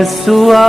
यसुआ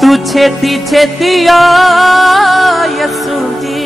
तू छेती छेती आ यसु जी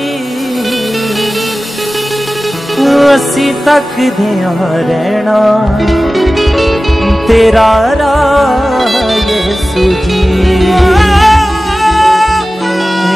ਅਸੀਂ ਤੱਕਦੇ ਆ ਰਹਿਣਾ ਤੇਰਾ ਰਾਹ ਯਿਸੂ ਜੀ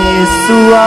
ਯਿਸੂਆ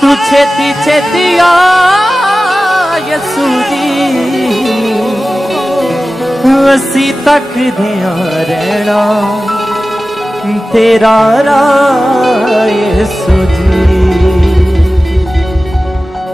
ਤੂੰ ਛੇਤੀ ਛੇਤੀ ਆ ਯਿਸੂ ਜੀ ਅਸੀਂ ਤੱਕਦੇ ਰਹਿਣਾ। ਤੇਰਾ ਰਾਹ ਯਿਸੂ ਜੀ।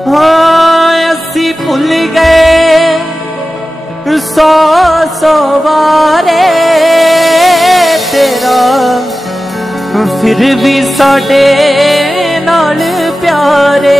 ਹਾਂ, ਅਸੀਂ ਭੁੱਲ ਗਏ ਸੌ ਸੌ ਵਾਰੇ। ਤੇਰਾ ਫਿਰ ਵੀ ਸਾਡੇ ਨਾਲ ਪਿਆਰੇ।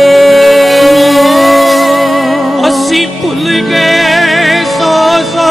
ਅਸੀਂ ਭੁੱਲ ਗਏ ਸੌ ਸੌ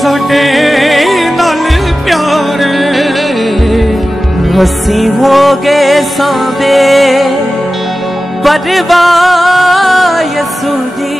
ਸਾਡੇ ਨਾਲ ਪਿਆਰੇ। ਅਸੀਂ ਹੋ ਗਏ ਸਾਂਦੇ ਪਰਵਾਹ ਯਸੂ ਜੀ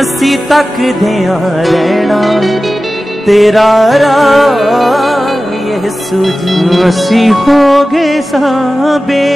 ਅਸੀਂ ਤੱਕਦੇ ਆ ਰਹਿਣਾ ਤੇਰਾ ਰਾਹ ਯਸੂ ਜੀ। ਅਸੀਂ ਹੋ ਗਏ ਸਾਂਬੇ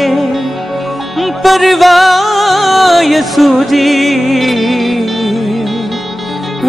ਪਰਵਾਹ ਯਸੂ ਜੀ।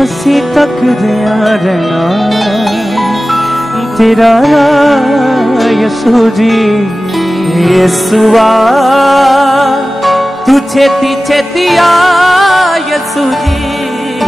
ਅਸੀਂ ਤੱਕਦਿਆਂ ਰਹਿਣਾ ਤੇਰਾ ਯਿਸੂ ਜੀ ਯਿਸੂਆ ਤੂੰ ਛੇਤੀ ਛੇਤੀ ਆ ਯਿਸੂ ਜੀ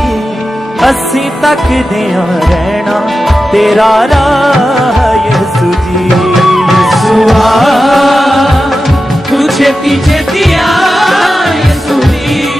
ਅਸੀਂ ਤੱਕਦਿਆਂ ਰਹਿਣਾ ਤੇਰਾ ਰਾਹ ਯਿਸੂ ਜੀ ਯਿਸੂਆ ਤੂੰ ਛੇਤੀ ਛੇਤੀ ਆ ਯਿਸੂ ਜੀ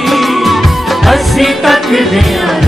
ਅਸੀਂ ਤੱਕਦਿਆਂ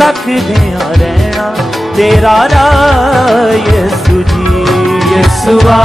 ਤੱਕਦੇ ਆ ਰਹਿਣਾ ਤੇਰਾ ਰਾਹ ਯਸੂ ਜੀ ਯਸੂਆ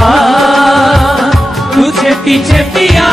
ਤੂੰ ਛੇਤੀ ਛੇਤੀ ਆ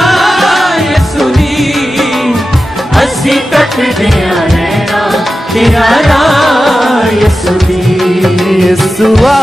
ਯਿਸੂ ਜੀ ਅਸੀਂ ਤੱਕਦੇ ਆ ਰਹਿਣਾ ਤੇਰਾ ਰਾਹ ਯਿਸੂ ਜੀ ಯೇಸುವೇ ಯೇಸುವಾ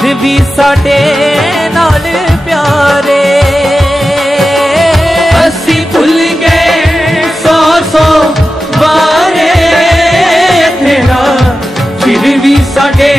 ਫਿਰ ਵੀ ਸਾਡੇ ਨਾਲ ਪਿਆਰੇ। ਅਸੀਂ ਭੁੱਲ ਗਏ ਸੌ ਸੌ ਵਾਰੇ ਤੇਰਾ ਫਿਰ ਵੀ ਸਾਡੇ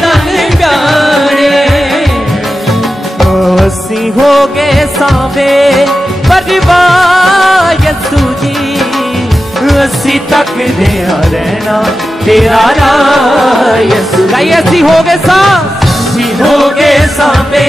ਨਾਲ ਪਿਆਰੇ। ਅਸੀਂ ਹੋ ਗਏ ਸਾਵੇ ਪਰਵਾਹ ਯਸੂ ਜੀ। ਅਸੀਂ ਤੱਕਦੇ ਆ ਰਹਿਣਾ ਤੇਰਾ ਰਾਹ ਯਸੂ। ਗਾਈ ਅਸੀਂ ਹੋ ਗਏ ਸਾਹ ਹੋ ਗਏ ਸਾਵੇ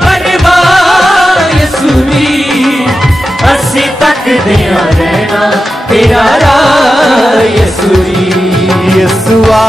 ਪਰਵਾਹ ਯਸੂ ਜੀ ਅਸੀਂ ਤੱਕਦੇ ਆ ਰਹਿਣਾ ਤੇਰਾ ਰਾਹ ਯਸੂ ਜੀ ਯਸੂਆ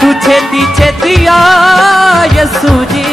ਤੂੰ ਛੇਤੀ ਛੇਤੀ ਆ ਯਸੂ ਜੀ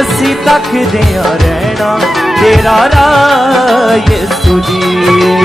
ਅਸੀਂ ਤੱਕਦੇ ਆ ਰਹਿਣਾ ਤੇਰਾ ਰਾਹ ਯਸੂ ਜੀ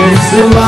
ਯਸੂਆ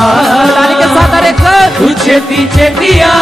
ਤਾਲੀ ਕੇ ਸਾਥ ਅਰੇ ਤੂੰ ਛੇਤੀ ਛੇਤੀ ਆ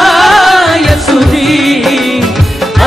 ਯਸੂ ਜੀ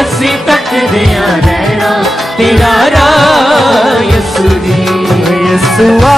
ਅਸੀਂ ਤੱਕਦੇ ਆ ਰਹਿਣਾ, ਤੇਰਾ ਰਾਹ ਯਸੂ ਜੀ। ਯਸੂਆ।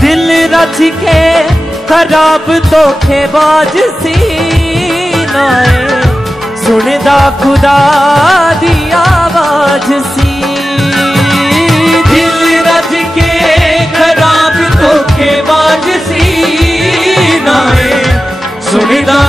ਦਿਲ ਰਚ ਕੇ ਖਰਾਬ ਧੋਖੇਬਾਜ਼ ਸੀ ਨਾਏ। ਸੁਣਦਾ ਖੁਦਾ ਦੀ ਆਵਾਜ਼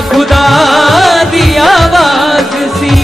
खुदा दिया आवाज़ सी।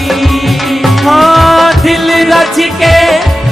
हाँ दिल रच के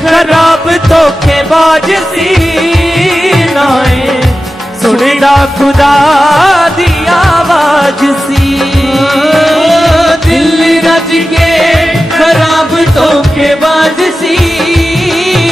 खराब धोखे बाज सी। नाए, सुनेगा खुदा दिया आवाज़ सी। दिल रज के खराब धोखे बाज सी।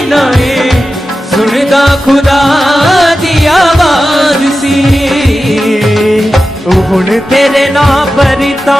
नाए सुनदा खुदा दी आवाज़ ਹੁਣ ਤੇਰੇ ਨਾਂ ਪਰਿਤਾ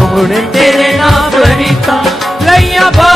ਹੁਣ ਤੇਰੇ ਨਾਂ ਪਰਿਤਾ ਲਈਆ ਬਾ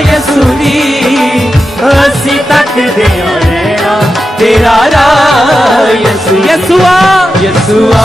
ਯਸੂ ਦੀ, ਅਸੀਂ ਤੱਕਦੇ ਆ ਰਹਿਣਾ ਤੇਰਾ ਰਾਹ ਯਸੂ ਯਸੂਆ ਯਸੂਆ,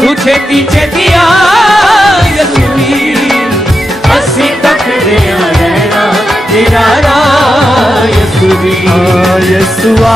ਤੂੰ ਛੇਤੀ ਛੇਤੀ ਆ ਯਸੂ ਦੀ। ਅਸੀਂ ਤੱਕਦੇ ਆ ਰਹਿਣਾ ਤੇਰਾ ਰਾਹ ਯਸੂ ਦੀ। ਯਸੂਆ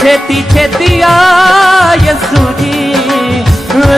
ਛੇਤੀ ਛੇਤੀ ਆ ਯਸੂ ਜੀ।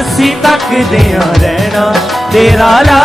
ਅਸੀਂ ਤੱਕਦੇ ਆ ਰਹਿਣਾ ਤੇਰਾ ਲਾ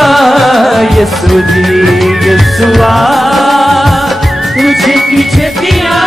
ਯਸੂ ਜੀ। ਯਸੂਆ ਤੂੰ ਛੇਤੀ ਛੇਤੀ ਆ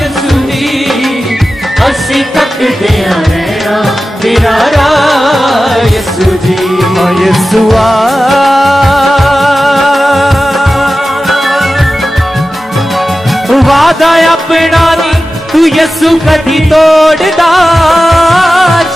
ਯਸੂ ਜੀ। ਅਸੀਂ ਤੱਕਦੇ ਆ सुखति तोड़दा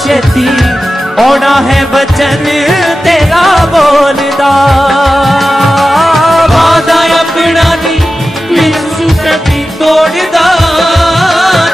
छेती आना है वचन तेरा बोलदा। वादा अपना नी मिल सुखति तोड़दा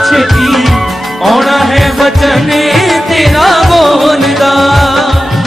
छेती आना है वचन तेरा बोलदा।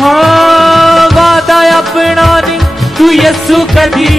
हाँ वादा अपना नी, तू यसु कदी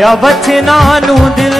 ਲਿਆ ਬਚਨਾ ਨੂੰ ਦਿਲ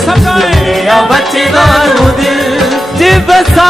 ਸਭਾਏ। ਲਿਆ ਬਚਨਾ ਨੂੰ ਦਿਲ ਜਿਵਸਾ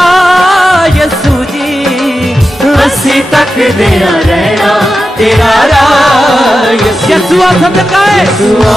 ਯਸੂ ਜੀ ਅਸੀਂ ਤੱਕਦੇ ਆ ਰਹਿਣਾ ਤੇਰਾ ਰਾਹ ਯਸੂ ਆ ਸਭ ਕਾਏ यसुआ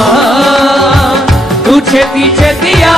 तू छेती छेती आ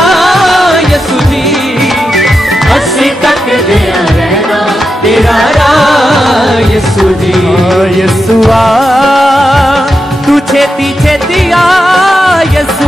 यसु जी ਅਸੀਂ ਤੱਕਦੇ ਆ ਰਹਿਣਾ तेरा राह यसु जी ਯਸੂਆ तू छेती छेती आ यसू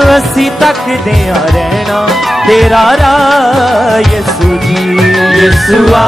असी तकदे आ रहना तेरा रा सूजी। यसुआ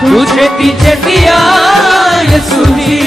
तू छेती छेती आ यसू जी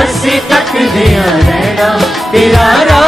असी तकदे आ रहना तेरा रा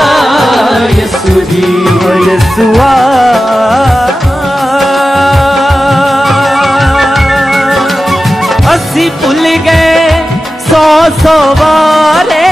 यसू जी यसुआ असी भुल ਸੌ ਵਾਰੇ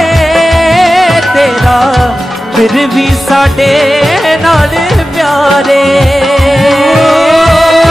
ਤੇਰਾ, ਫਿਰ ਵੀ ਸਾਡੇ ਨਾਲ ਪਿਆਰੇ।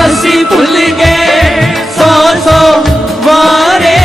ਅਸੀਂ ਭੁੱਲ ਗਏ ਸੌ ਸੌ ਵਾਰੇ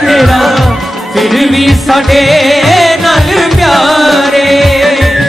ਤੇਰਾ, ਫਿਰ ਵੀ ਸਾਡੇ ਨਾਲ ਪਿਆਰੇ।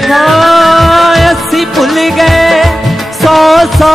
ਹਾਂ ਅਸੀਂ ਭੁੱਲ ਗਏ ਸੌ ਸੌ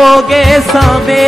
हो गए सामे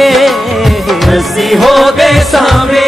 हसी हो गए सामे।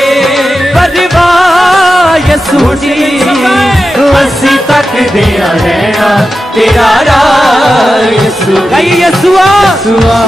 परिवार सूची हसी तक दिया रहना तेरा यसु गई यसुआ यसुआ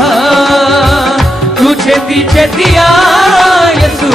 तुझे पीछे दिया यसु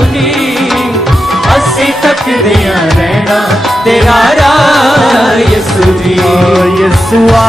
हसी तक दिया रहना तेरा यसु जी यसुआ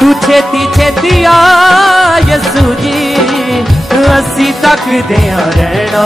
तुझे पीछे दिया ਜੀ ਓ ਯਸੂਆ ਤੂੰ ਛੇਤੀ ਛੇਤੀ ਆ ਯਸੂ ਜੀ ਅਸੀਂ ਤੱਕਦੇ ਆ ਰਹਿਣਾ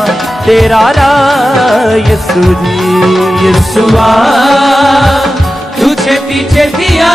ਤੇਰਾ ਰਾਹ ਯਸੂ ਜੀ ਯਸੂਆ ਤੂੰ ਛੇਤੀ ਛੇਤੀ ਆ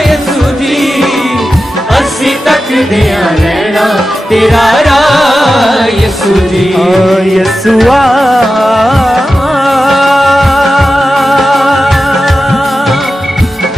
ਯਸੂ ਜੀ ਅਸੀਂ ਤੱਕਦੇ ਆ ਰਹਿਣਾ ਤੇਰਾ ਰਾਹ ਯਸੂ ਜੀ ਓ ਯਸੂਆ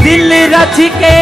ਦਿਲ ਰਚ ਕੇ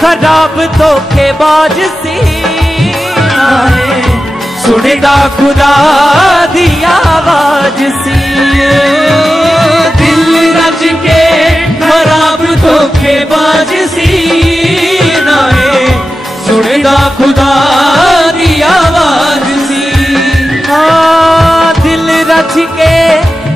ਖਰਾਬ ਧੋਖੇਬਾਜ਼ ਸੀ ਨਾਏ सुनदा खुदा दी आवाज़ सी दिल रज के खराब धोखे बाज सी नाए सुनदा खुदा दी आवाज़ सी दिल रज के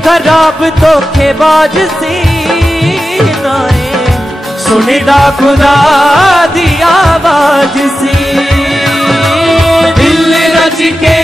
खराब धोखे बाज सी नाए सुनदा खुदा दी सी रच के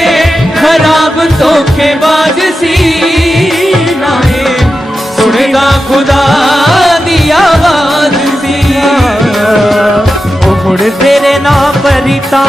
खराब धोखेबाज तो सी नाए सुनेगा खुदा दी आवाज़ सी। तेरे ना परिता।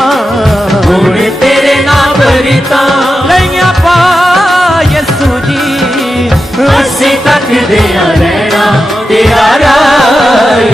गुण तेरे ना परिता। लैया पा यसू जी। असी तक दे रहना तेरा राय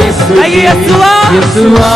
यसुआ यसुआ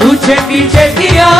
तुझे पीछे दिया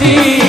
ਜੀ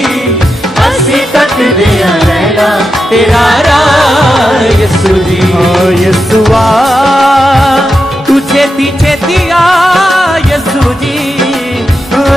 ਅਸੀਂ ਤੱਕਦੇ ਆ ਰਹਿਣਾ ਤੇਰਾ ਰਾਹ ਯਿਸੂ ਜੀ। ਓ ਯਸੂਆ। ਤੂੰ ਛੇਤੀ ਛੇਤੀ ਆ ਯਸੂ ਜੀ।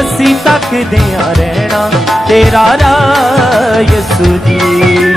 ਅਸੀਂ ਤੱਕਦੇ ਆ ਰਹਿਣਾ ਤੇਰਾ ਰਾਹ ਯਸੂ ਜੀ।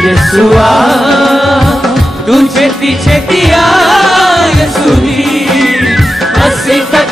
ਯਿਸੂਆ ਤੂੰ ਛੇਤੀ ਛੇਤੀ ਆ ਯਿਸੂ ਜੀ।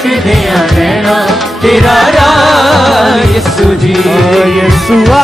ਅਸੀਂ ਰਹਿਣਾ ਤੇਰਾ ਰਾਹ ਯਿਸੂ ਜੀ। ਓ ਯਸੂਆ।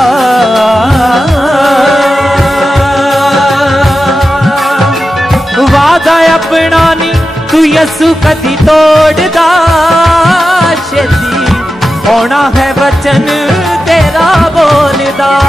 ਵਾਦਾ ਆਪਣਾ ਨਹੀਂ, ਤੂੰ ਯਸੂ ਕਦੀ ਤੋੜਦਾ ਛੇਤੀ। ਹੋਣਾ ਹੈ ਵਚਨ ਤੇਰਾ ਬੋਲਦਾ।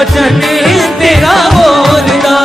वचन तेरा बोलदा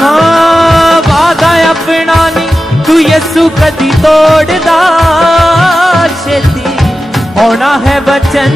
हाँ वादा अपना नी तू यसु कदी तोड़दा। छेती होना है वचन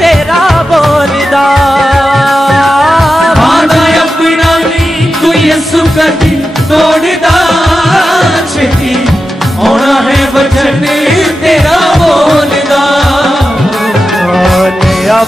तेरा बोलदा वादा अपना नी तू यसु कदी तोड़दा। छेती होना है वचन तेरा बोलदा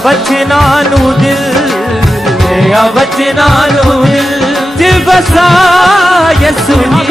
बचना हाँ, नू दिल యా వచనాలు దివసా యసుని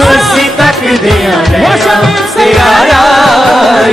రసి తక్ దియా ప్యారా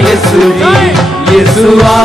యసుని యసువా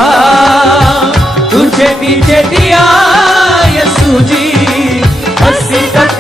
तुझे पीछे दिया जी हसी तक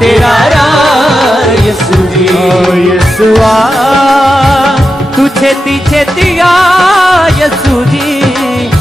तेरा यसु जी यसुआ तुझे पीछे दिया यसु जी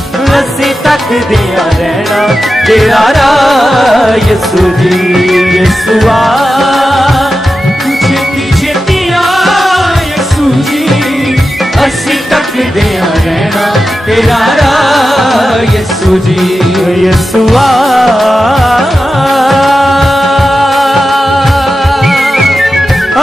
रखदियाँ रहना। तेरा यसु जी। यसुआ रखदियाँ रहना। तेरा यसु जी, यसुआ।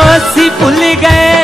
असी भुल गए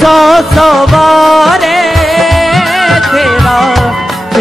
सौ सौ बार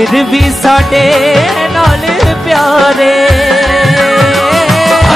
ਫਿਰ ਵੀ ਸਾਡੇ ਨਾਲ ਪਿਆਰੇ।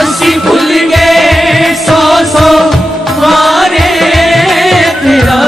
ਅਸੀਂ ਭੁੱਲ ਗਏ ਸੌ ਸੌ ਵਾਰੇ ਤੇਰਾ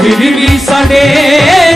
ਫਿਰ ਵੀ ਸਾਡੇ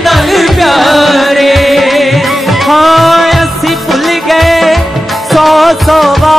ਨਾਲ ਪਿਆਰੇ। ਹਾਂ ਅਸੀਂ ਭੁੱਲ ਗਏ ਸੌ ਸੌ ਵਾਰੇ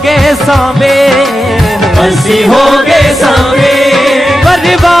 होगे सांबे बसी होगे सांबे परवा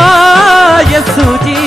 यसु जी।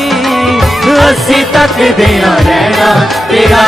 असी तक देना रहना तेरा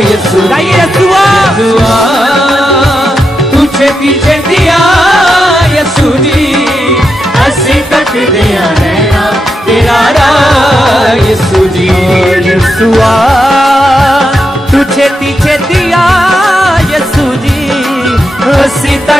यसु यसुआ यसुआ तुझे पीछे दिया यसु जी। असी तक देना रहना तेरा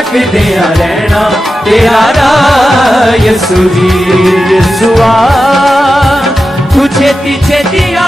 ਅਸੀਂ ਤੱਕਦੇ ਆ ਰਹਿਣਾ ਤੇਰਾ ਰਾਹ ਯਿਸੂ ਜੀ ਯਸੂਆ ਤੂੰ ਛੇਤੀ ਛੇਤੀ ਆ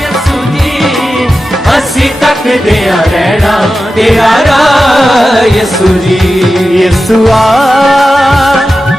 ਯਸੂ ਜੀ ਅਸੀਂ ਤੱਕਦੇ ਆ ਰਹਿਣਾ ਤੇਰਾ ਰਾਹ ਯਿਸੂ ਜੀ ਯਸੂਆ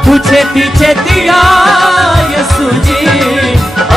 ਤੂੰ ਛੇਤੀ ਛੇਤੀ ਆ ਯਸੂ ਜੀ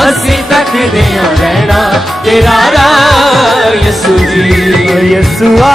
ਅਸੀਂ ਤੱਕਦੇ ਆ ਰਹਿਣਾ ਤੇਰਾ ਰਾਹ ਯਿਸੂ ਜੀ ਯਸੂਆ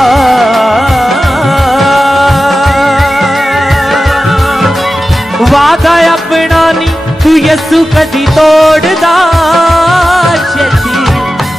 वादा अपना नी तू यसु कदी तोड़दा छेती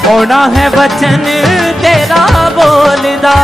होना है वचन तेरा बोलदा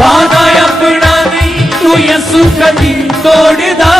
वादा अपना नी तू यसु कदी तोड़दा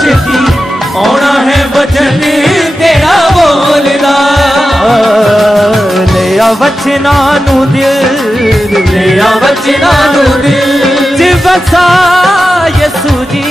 छेती होना है वचन तेरा बोलदा ले आ वचना नु दिल। ले आ वचना नु दिल। च बसा यसू जी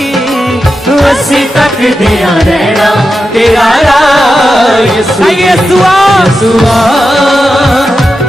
ਅਸੀਂ ਤੱਕਦੇ ਆ ਰਹਿਣਾ ਤੇਰਾ ਰਾਹ ਯਿਸੂ ਆ ਯਿਸੂਆ। ਯਿਸੂਆ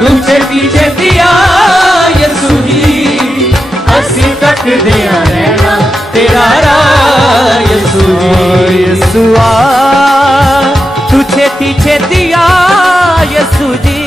ਤੂੰ ਛੇਤੀ ਛੇਤੀ ਆ ਯਿਸੂ ਜੀ ਅਸੀਂ ਤੱਕਦੇ ਆ ਰਹਿਣਾ ਤੇਰਾ ਰਾਹ ਯਿਸੂ ਜੀ यसुआ तू छेती छेती आ यसू जी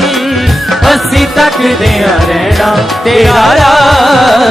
ਅਸੀਂ ਤੱਕਦੇ ਆ ਰਹਿਣਾ ਤੇਰਾ ਰਾਹ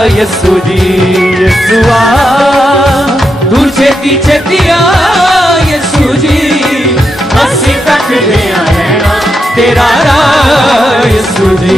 యేసుజీ యేసువా ਦੂਰ ਛੇਤੀ ਛੇਤੀ ਆ ਯਿਸੂ ਜੀ ਅਸੀਂ ਤੱਕਦੇ ਆ ਰਹਿਣਾ ਤੇਰਾ ਰਾਹ ਯਿਸੂ ਜੀ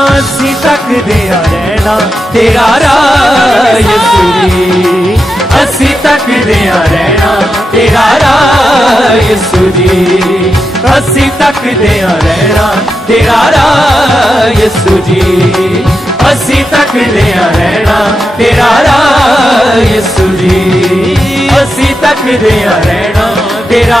ਅਸੀਂ ਤੱਕਦੇ ਆ ਰਹਿਣਾ ਤੇਰਾ ਰਾਹ ਯਿਸੂ ਜੀ ਅਸੀਂ ਤੱਕਦੇ ਆ ਰਹਿਣਾ ਤੇਰਾ ਰਾਹ ਯਿਸੂ ਜੀ ਅਸੀਂ ਤੱਕਦੇ ਆ ਰਹਿਣਾ ਤੇਰਾ ਰਾਹ ਯਿਸੂ ਜੀ ਅਸੀਂ ਤੱਕ ਲਿਆ ਰਹਿਣਾ, ਤੇਰਾ ਰਾਹ ਯਿਸੂ ਜੀ। ਅਸੀਂ ਤੱਕ ਆ ਰਹਿਣਾ, ਤੇਰਾ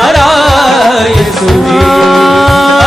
ਰਾਹ ਯਿਸੂ ਜੀ।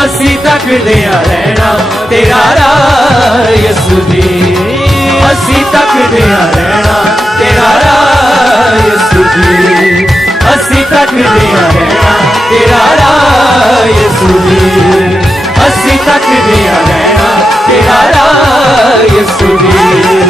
ਅਸੀਂ ਤੱਕਦੇ ਆ ਰਹਿਣਾ, ਤੇਰਾ ਰਾਹ ਯਿਸੂ ਜੀ। ਅਸੀਂ ਤੱਕਦੇ ਆ ਰਹਿਣਾ, ਤੇਰਾ ਰਾਹ ਯਿਸੂ ਜੀ। ਅਸੀਂ ਤੱਕਦੇ ਆ ਰਹਿਣਾ, ਤੇਰਾ ਰਾਹ ਯਿਸੂ ਜੀ। ਅਸੀਂ ਤੱਕਦੇ ਆ ਰਹਿਣਾ, ਤੇਰਾ ਰਾਹ ਯਿਸੂ ਜੀ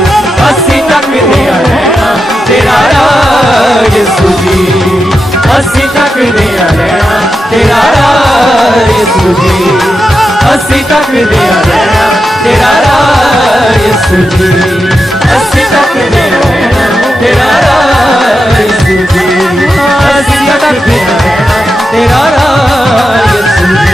ਅਸੀਂ ਤੱਕਦੇ ਆ ਰਹਿਣਾ ਤੇਰਾ ਰਾਹ ਯਿਸੂ ਜੀ ਅਸੀਂ ਤੱਕਦੇ ਆ ਰਹਿਣਾ ਤੇਰਾ ਰਾਹ ਯਿਸੂ ਜੀ ਅਸੀਂ ਤੱਕਦੇ ਆ ਰਹਿਣਾ ਤੇਰਾ ਰਾਹ ਯਿਸੂ ਜੀ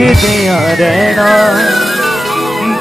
ਅਸੀਂ ਤੱਕਦੇ ਆ ਰਹਿਣਾ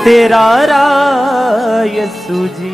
ਤੇਰਾ ਰਾਹ ਯਸੂ ਜੀ